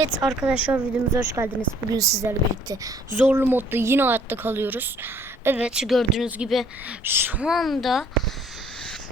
Evet arkadaşlar videomuza hoş geldiniz. Bugün sizlerle birlikte zorlu modda yine hayatta kalıyoruz. Evet gördüğünüz gibi şu anda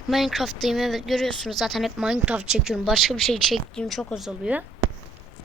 Minecraft'tayım. Evet görüyorsunuz zaten hep Minecraft çekiyorum. Başka bir şey çektiğim çok az oluyor.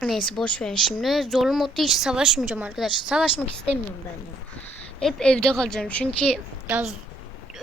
Neyse boş verin şimdi. Zorlu modda hiç savaşmayacağım arkadaşlar. Savaşmak istemiyorum ben ya. Hep evde kalacağım çünkü ya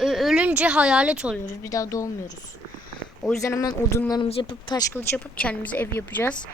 ö- ölünce hayalet oluyoruz. Bir daha doğmuyoruz. O yüzden hemen odunlarımızı yapıp taş kılıç yapıp kendimize ev yapacağız.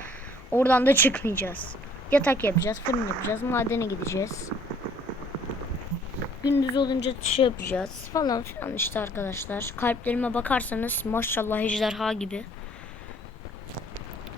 Oradan da çıkmayacağız. Yatak yapacağız, fırın yapacağız, madene gideceğiz. Gündüz olunca şey yapacağız falan filan işte arkadaşlar. Kalplerime bakarsanız maşallah ejderha gibi.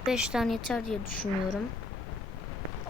5 tane yeter diye düşünüyorum.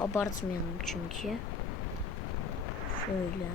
Abartmayalım çünkü. Şöyle.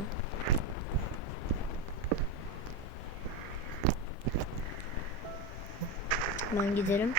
Hemen giderim.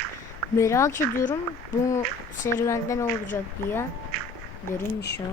Merak ediyorum bu serüvende ne olacak diye. Derin şa.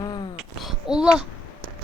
Allah.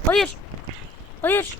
Hayır. Hayır.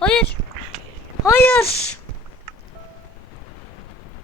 Hayır. Hayır.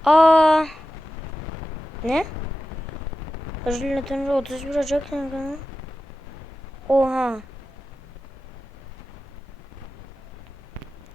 Aa. Ne? Hazırlatınca 31 Ocak yanı. Oha.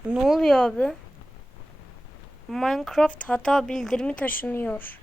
Ne oluyor abi? Minecraft hata bildirimi taşınıyor.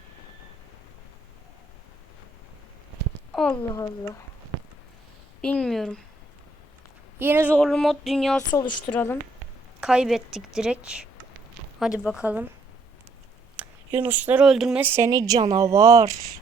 Allah Allah. Bilmiyorum. Yeni zorlu mod dünyası oluşturalım. Kaybettik direkt. Hadi bakalım. Yunusları öldürme seni canavar.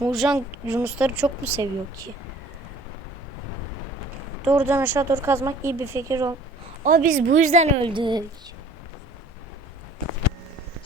Nurcan Yunusları çok mu seviyor ki? Doğrudan aşağı doğru kazmak iyi bir fikir ol. Aa biz bu yüzden öldük.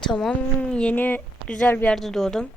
Tamam yeni güzel bir yerde doğdum.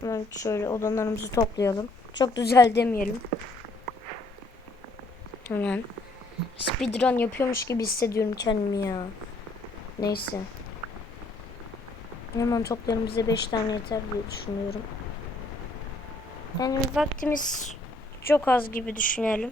Hemen şöyle odanlarımızı toplayalım. Çok güzel demeyelim. Hemen. Speedrun yapıyormuş gibi hissediyorum kendimi ya. Neyse. Hemen toplayalım bize 5 tane yeter diye düşünüyorum. Yani vaktimiz çok az gibi düşünelim.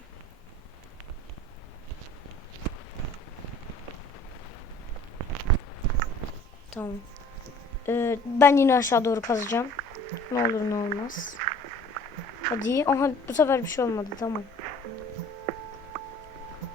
Tamam. Ee, ben yine aşağı doğru kazacağım. Ne olur ne olmaz. Hadi. Aha bu sefer bir şey olmadı. Tamam.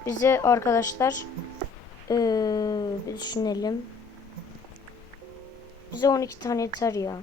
Bize arkadaşlar ee, bir düşünelim. Bize 12 tane yeter ya.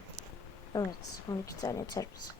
Evet 12 tane yeter bize.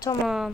Tamam.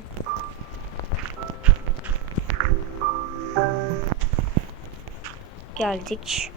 Geldik.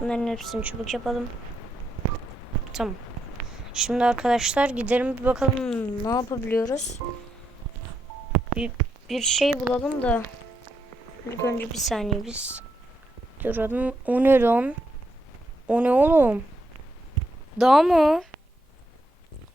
Bunların hepsini çubuk yapalım. Tamam. Şimdi arkadaşlar gidelim bir bakalım ne yapabiliyoruz. Bir, bir şey bulalım da. İlk önce bir saniye biz. Duralım. O ne lan? O ne oğlum? Dağ mı?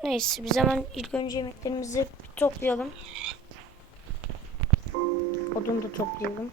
Neyse biz hemen ilk önce yemeklerimizi bir toplayalım. Odun da toplayalım.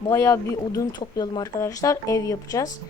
Bayağı bir odun toplayalım arkadaşlar. Ev yapacağız.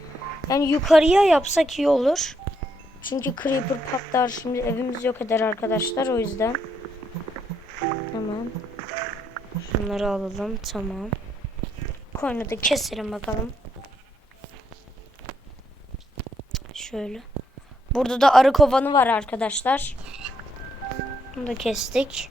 Yani yukarıya yapsak iyi olur. Çünkü creeper patlar şimdi evimizi yok eder arkadaşlar o yüzden. Tamam. Şunları alalım tamam. Koyunu da keselim bakalım. Şöyle. Burada da arı kovanı var arkadaşlar. Bunu da kestik.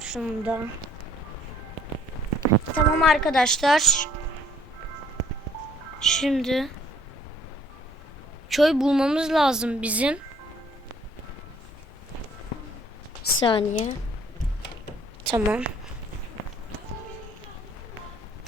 Şunu da. Tamam arkadaşlar. Şimdi köy bulmamız lazım bizim. Bir saniye. Tamam.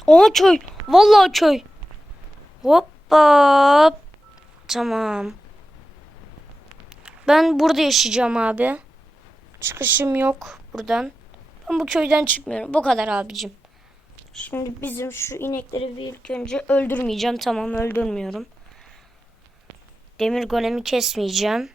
Oha köy. Vallahi köy. Hoppa. Tamam. Ben burada yaşayacağım abi. Çıkışım yok buradan. Ben bu köyden çıkmıyorum. Bu kadar abicim. Şimdi bizim şu inekleri bir ilk önce öldürmeyeceğim. Tamam öldürmüyorum. Demir golemi kesmeyeceğim.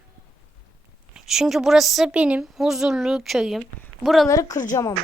Çünkü burası benim huzurlu köyüm. Buraları kıracağım ama.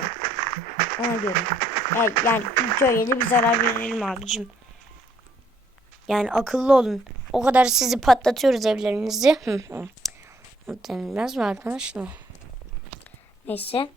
Ona göre. Yani, yani köye de bir zarar verelim abicim. Yani akıllı olun. O kadar sizi patlatıyoruz evlerinizi. Denilmez mi arkadaşlar? Neyse.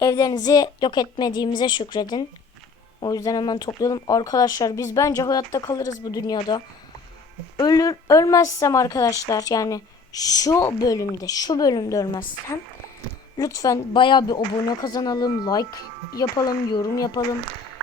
Evlerinizi yok etmediğimize şükredin. O yüzden hemen toplayalım. Arkadaşlar biz bence hayatta kalırız bu dünyada. Ölür ölmezsem arkadaşlar yani şu bölümde şu bölümde ölmezsem lütfen bayağı bir abone kazanalım. Like yapalım, yorum yapalım.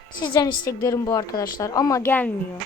Sizden isteklerim bu arkadaşlar ama gelmiyor.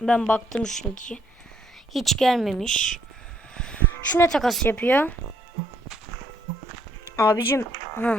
Ben baktım çünkü. Hiç gelmemiş. Şu ne takas yapıyor? Abicim. Ha.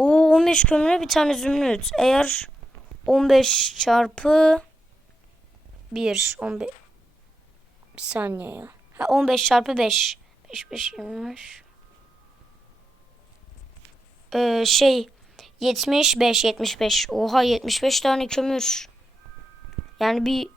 O 15 kömüre bir tane zümrüt. Eğer 15 çarpı 1 15 bir saniye ya. Ha, 15 çarpı 5. 5 5 25. Ee, şey 75 75. Oha 75 tane kömür. Yani bir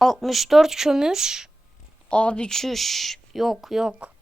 64 kömür. Abi çüş. Yok yok.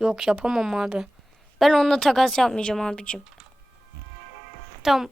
Yok yapamam abi. Ben onunla takas yapmayacağım abicim. Tamam.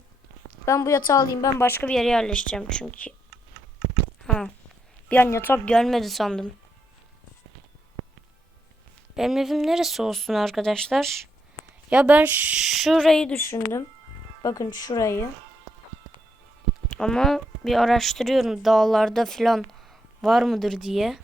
Ben bu yatağı alayım. Ben başka bir yere yerleşeceğim çünkü. Ha. Bir an yatak gelmedi sandım. Benim evim neresi olsun arkadaşlar? Ya ben şurayı düşündüm. Bakın şurayı. Ama bir araştırıyorum dağlarda falan var mıdır diye.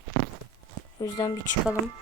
O yüzden bir çıkalım.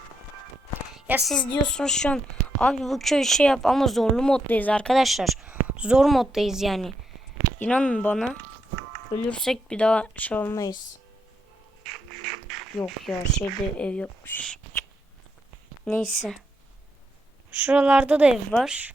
Ya siz diyorsunuz şu an abi bu köy şey yap ama zorlu moddayız arkadaşlar. Zor moddayız yani. İnanın bana. Ölürsek bir daha şey olmayız. Yok ya şeyde ev yokmuş. Neyse. Şuralarda da ev var.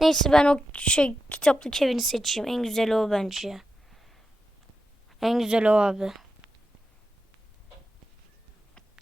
Neyse ben o şey kitaplık evini seçeyim. En güzeli o bence. En güzel o abi.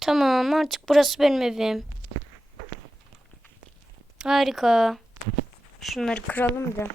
Tamam artık burası benim evim. Harika. Şunları kıralım da.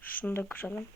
Şunu da kıralım.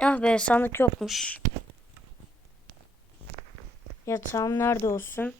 Ah be sandık yokmuş. Yatağım nerede olsun?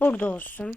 Burada olsun.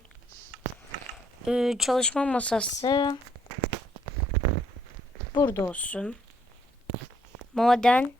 Ee, çalışma masası burada olsun. Maden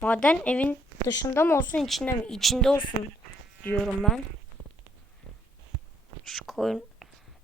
maden evin dışında mı olsun içinde mi? İçinde olsun diyorum ben. Şu koyun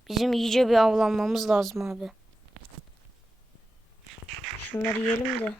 bizim iyice bir avlanmamız lazım abi. Şunları yiyelim de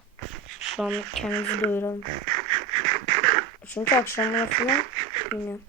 şu an kendimizi doyuralım. Çünkü akşamlar falan bilmiyorum.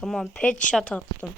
Tamam pet shot attım.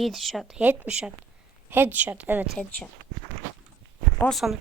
Headshot. Head mi shot? Headshot. Evet headshot. O sanırım.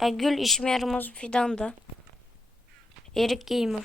E, gül işime yaramaz fidan da. Erik Gamer.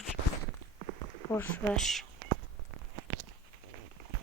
Boş ver.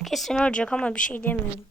Kesin olacak ama bir şey demiyorum.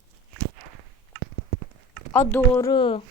A doğru.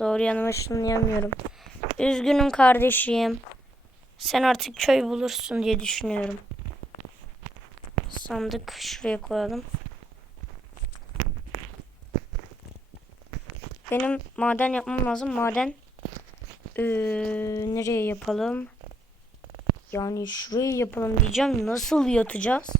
Doğru yanıma ışınlayamıyorum. Üzgünüm kardeşim. Sen artık köy bulursun diye düşünüyorum. Sandık şuraya koyalım. Benim maden yapmam lazım. Maden ee, nereye yapalım? Yani şuraya yapalım diyeceğim. Nasıl yatacağız?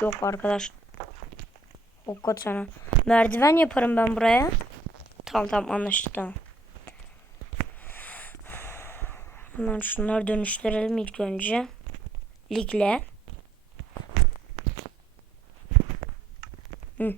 Yok arkadaş. Hakikaten. Merdiven yaparım ben buraya. Tamam tamam anlaştık tamam. Hemen şunları dönüştürelim ilk önce. Likle. Hı.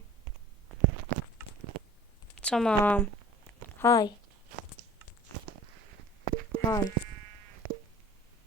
Tamam. Hay. Hay.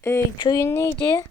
Ee, köyün neydi?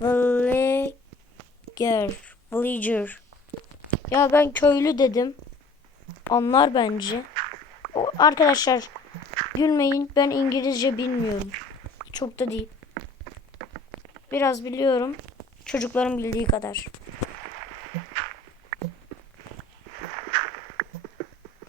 Villager. Villager. Ya ben köylü dedim. Anlar bence. O, arkadaşlar gülmeyin ben İngilizce bilmiyorum. Çok da değil. Biraz biliyorum. Çocukların bildiği kadar.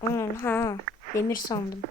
Aynen ha. Demir sandım.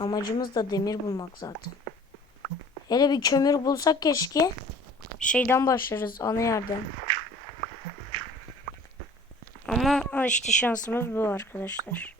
Amacımız da demir bulmak zaten. Hele bir kömür bulsak keşke. Şeyden başlarız ana yerden. Ama işte şansımız bu arkadaşlar.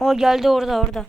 O geldi orada orada.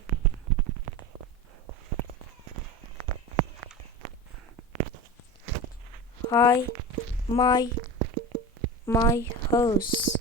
Hi. My. My house.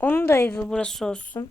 Onun da evi burası olsun.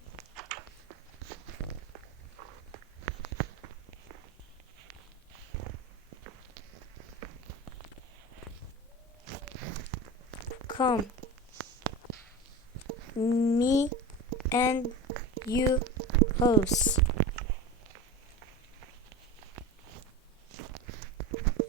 House.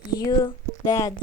You bad.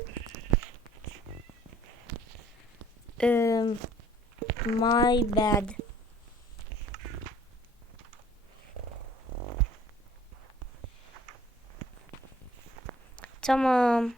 Um, my bad. Tamam.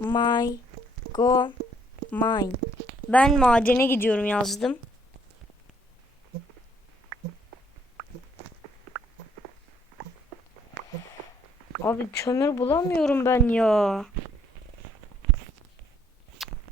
My go mine. Ben madene gidiyorum yazdım. Abi kömür bulamıyorum ben ya.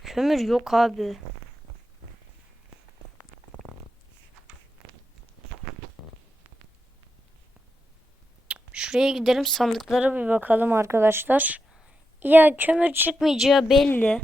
Kömür yok abi. Şuraya gidelim sandıklara bir bakalım arkadaşlar. Ya kömür çıkmayacağı belli.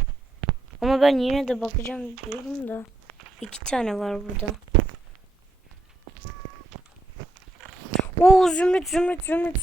Ama ben yine de bakacağım diyorum da. İki tane var burada. Oo zümrüt zümrüt zümrüt.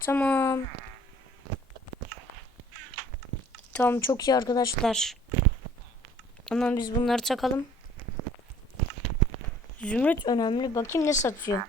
Tamam. Tamam çok iyi arkadaşlar. Hemen biz bunları takalım. Zümrüt önemli. Bakayım ne satıyor.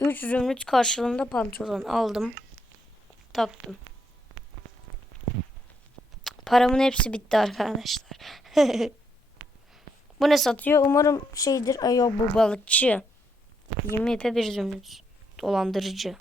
3 zümrüt karşılığında pantolon aldım. Taktım. Paramın hepsi bitti arkadaşlar. bu ne satıyor? Umarım şeydir. Ay bu balıkçı. 20 ipe bir zümrüt. Dolandırıcı.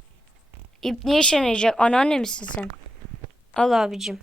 İp niye şenecek? Anneanne misin sen? Al abicim.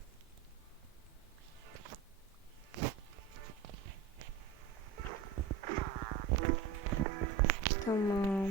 Tamam.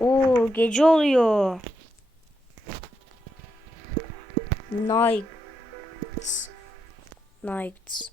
Oo gece oluyor. Night. Night.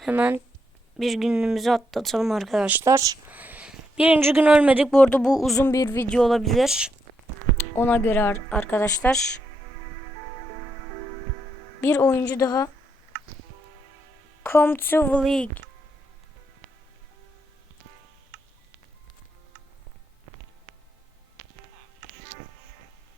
Hemen bir günümüzü atlatalım arkadaşlar. Birinci gün ölmedik. Bu arada bu uzun bir video olabilir. Ona göre ar- arkadaşlar. Bir oyuncu daha. Come to the league.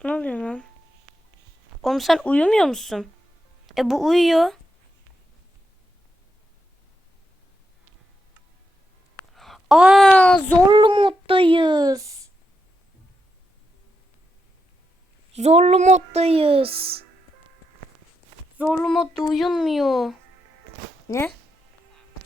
Ne oluyor lan? Oğlum sen uyumuyor musun? E bu uyuyor. Aa zorlu moddayız. Zorlu moddayız. Zorlu modda uyunmuyor. Ne?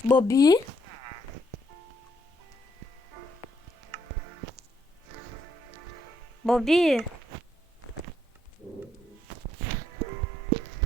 Bobby? Bobby.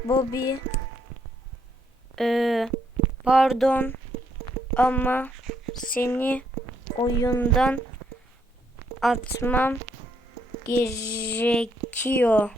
Bobby. Ee, pardon ama seni oyundan atmam gerekiyor.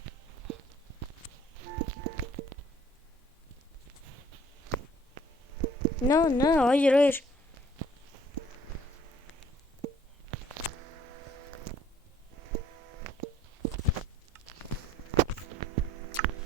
No no hayır hayır.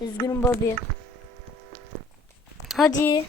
Üzgünüm Bobby. Hadi.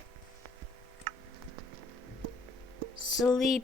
Sleep.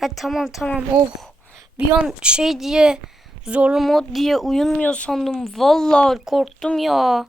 Ha tamam tamam. Oh. Bir an şey diye zorlu mod diye uyunmuyor sandım. Vallahi korktum ya.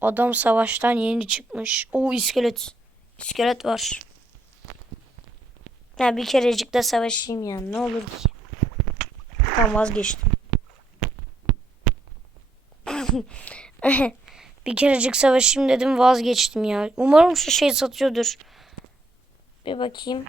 Adam savaştan yeni çıkmış. O iskelet. İskelet var. Ya bir kerecik de savaşayım ya. Ne olur ki. Tamam vazgeçtim. bir kerecik savaşayım dedim vazgeçtim ya. Umarım şu şey satıyordur. Bir bakayım.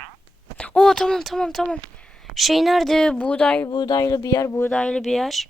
Oo tamam tamam tamam. Şey nerede? Buğday, buğdaylı bir yer, buğdaylı bir yer.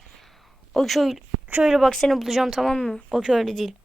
O köy, köylü bak seni bulacağım tamam mı? O köylü değil.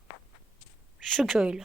Şu köylü.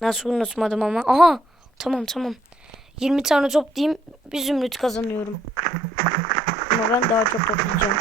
Nasıl unutmadım ama. Aha tamam tamam. 20 tane toplayayım bir zümrüt kazanıyorum. Ama ben daha çok toplayacağım.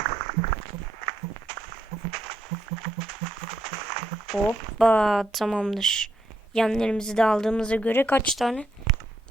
Hoppa tamamdır. Yanlarımızı da aldığımıza göre kaç tane?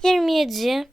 27.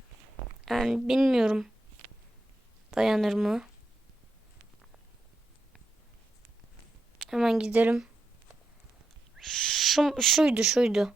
Yani bilmiyorum. Dayanır mı? Hemen gidelim. Şu, şuydu şuydu.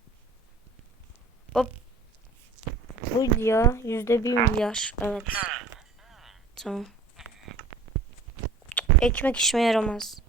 Hop. Buydu ya. Yüzde bir milyar. Evet. Tamam. Ekmek işime yaramaz.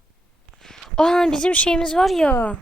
Aa bizim şeyimiz var ya.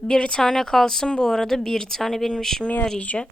Bir tane kalsın bu arada. Bir tane benim işime yarayacak.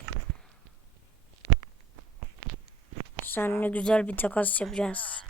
Seninle güzel bir takas yapacağız.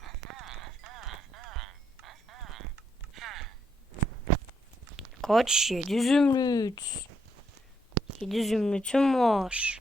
Kaç? Yedi zümrüt. Yedi zümrütüm var.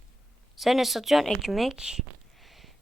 Sen ne satıyorsun? Ekmek.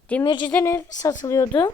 Demircide ne satılıyordu?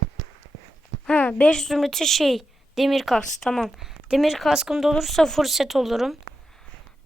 Ha 5 zümrütü şey. Demir kask tamam. Demir kaskım da olursa fırsat olurum.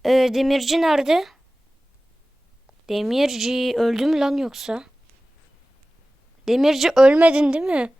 Ee, demirci nerede? Demirci öldü mü lan yoksa? Demirci ölmedin değil mi?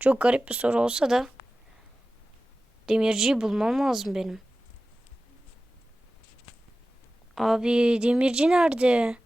Çok garip bir soru olsa da. Demirciyi bulmam lazım benim. Abi demirci nerede?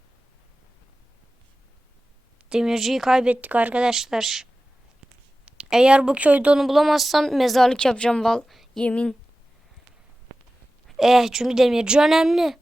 Demirciyi kaybettik arkadaşlar. Eğer bu köyde onu bulamazsam mezarlık yapacağım val. Yemin. Eh çünkü demirci önemli.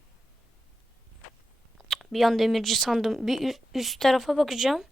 Bir an demirci sandım. Bir üst, tarafa bakacağım.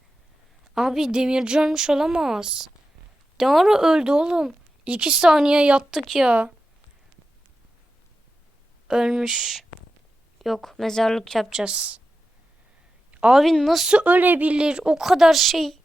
Abi demirci ölmüş olamaz. Ne ara öldü oğlum? İki saniye yattık ya. Ölmüş. Yok mezarlık yapacağız. Abi nasıl ölebilir? O kadar şey.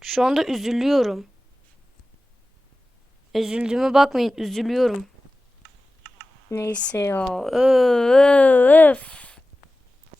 Şu anda üzülüyorum. Üzüldüğüme bakmayın üzülüyorum. Neyse ya. Öf.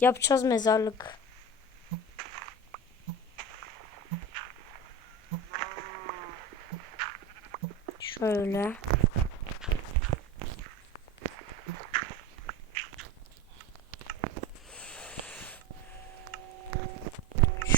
Yapacağız mezarlık. Şöyle.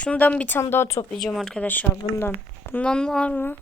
Şundan bir tane daha toplayacağım arkadaşlar bundan. Bundan var mı?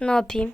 Ne yapayım?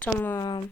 Tamam.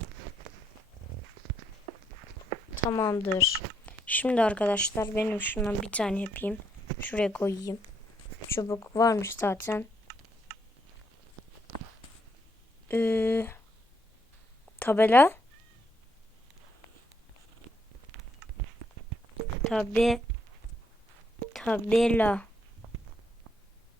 Tamamdır. Şimdi arkadaşlar benim şundan bir tane yapayım. Şuraya koyayım. Çubuk varmış zaten. Ee, tabela. Tabi. Tabela.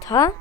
Ta.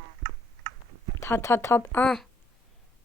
Ta ta ta. Ah.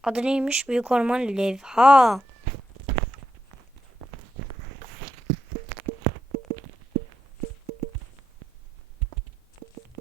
Adı neymiş? Büyük orman levha.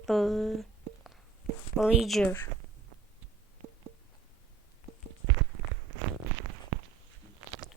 Bıl.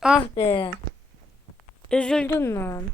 Ah be. Üzüldüm lan.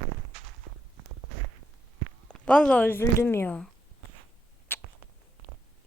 Vallahi üzüldüm ya.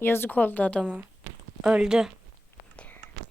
Yazık oldu adama. Öldü.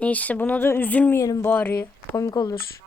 Neyse buna da üzülmeyelim bari. Komik olur.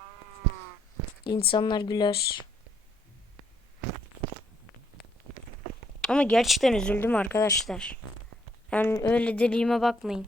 İnsanlar güler. Ama gerçekten üzüldüm arkadaşlar. Yani öyle dediğime bakmayın.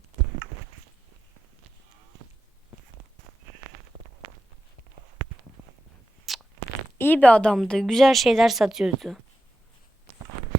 İyi bir adamdı. Güzel şeyler satıyordu.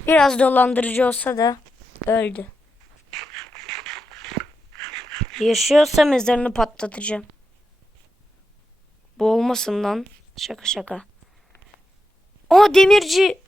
Biraz dolandırıcı olsa da öldü. Yaşıyorsa mezarını patlatacağım. Bu olmasın lan. Şaka şaka. Aa demirci.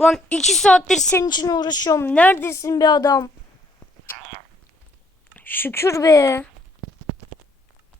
Lan iki saattir senin için uğraşıyorum. Neredesin be adam? Şükür be.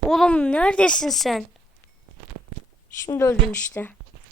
Oğlum neredesin sen? Şimdi öldün işte.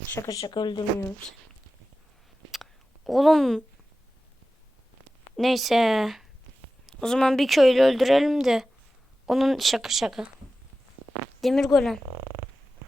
Şaka şaka öldürmüyorum seni. Oğlum. Neyse. O zaman bir köylü öldürelim de. Onun şaka şaka. Demir golem.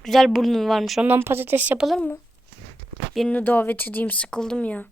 Güzel burnun varmış. Ondan patates yapılır mı? Birini davet edeyim. Sıkıldım ya.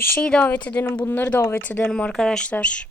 Şeyi davet edelim. Bunları davet edelim arkadaşlar.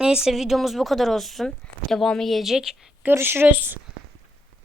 Neyse videomuz bu kadar olsun. Devamı gelecek. Görüşürüz.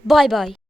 Bay bay.